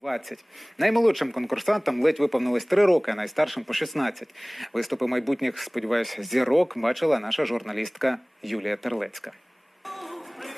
20. Наймолодшим конкурсантам ледь виповнилось 3 роки, а найстаршим по 16. Виступи майбутніх, сподіваюся, зірок бачила наша журналістка Юлія Терлецька.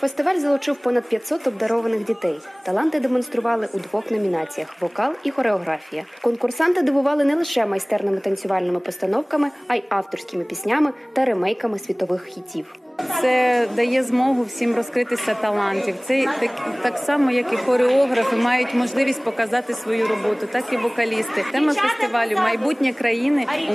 Фестиваль залучив понад 500 обдарованих дітей. Таланти демонстрували у двох номінаціях вокал і хореографія. Конкурсанти дивували не лише майстерними танцювальними постановками, а й авторськими піснями та ремейками світових хітів. Це дає змогу всім розкритися талантів. Це так, так само, як і хореографи мають можливість показати свою роботу, так і вокалісти. Тема фестивалю майбутнє країни у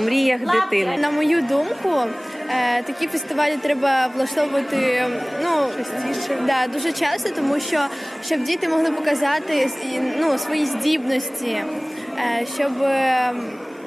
мріях дитини. На мою думку, е, такі фестивалі треба влаштовувати ну да, дуже часто, тому що щоб діти могли показати ну, свої здібності, е, щоб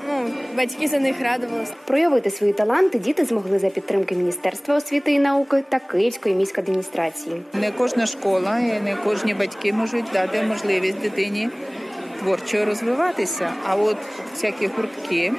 ну, батьки за них радувалися. Проявити свої таланти діти змогли за підтримки Міністерства освіти і науки та Київської міськадміністрації. Не кожна школа і не кожні батьки можуть дати можливість дитині творчо розвиватися. А от всякі гуртки,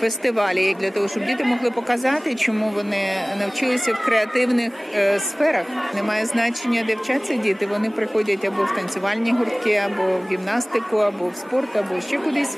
фестивалі для того, щоб діти могли показати, чому вони навчилися в креативних е, сферах. Немає значення, де вчаться діти. Вони приходять або в танцювальні гуртки, або в гімнастику, або в спорт, або ще кудись.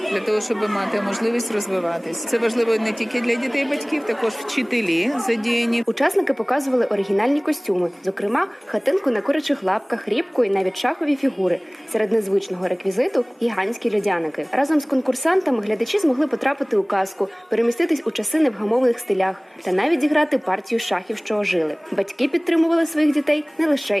Для того щоб мати можливість розвиватися, це важливо не тільки для дітей, і батьків, також вчителі задіяні Учасники показували оригінальні костюми, зокрема, хатинку на курячих лапках, рібку і навіть шахові фігури. Серед незвичного реквізиту гігантські льодяники. Разом з конкурсантами глядачі змогли потрапити у казку, переміститись у часи невгамовних стилях та навіть зіграти партію шахів, що ожили. Батьки підтримували своїх дітей не лише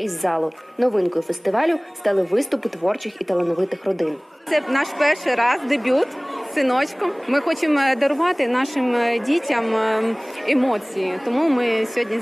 із залу. Новинкою фестивалю стали виступи творчих і талановитих родин. Це наш перший раз дебют з синочком. Ми хочемо дарувати нашим е, дітям е, емоції, тому ми сьогодні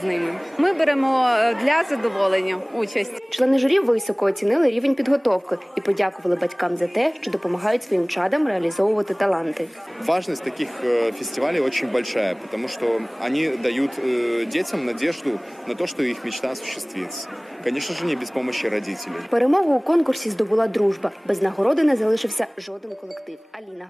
з, ними. Ми беремо е, для задоволення участь. Члени журі високо оцінили рівень підготовки і подякували батькам за те, що допомагають своїм чадам реалізовувати таланти. Важность таких э, фестивалей очень большая, потому что они дают э, детям надежду на то, что их мечта осуществится. Конечно же, не без помощи родителей. Перемогу у конкурсі здобула дружба. Без нагороди не залишився жоден колектив. Аліна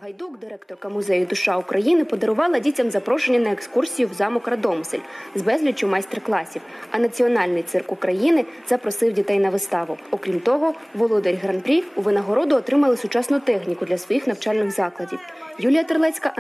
Гайдук, директорка музею Душа України, подарувала дітям запрошення на екскурсію в замок Радомисель з безліччю майстер-класів. А національний цирк України запросив дітей на виставу. Окрім того, володарі гран-прі у винагороду отримали сучасну техніку для своїх навчальних закладів. Юлія Терлецька,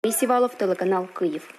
Андрій Сівалов, телеканал Київ.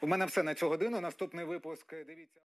У мене все на цю годину. Наступний випуск. Дивіться.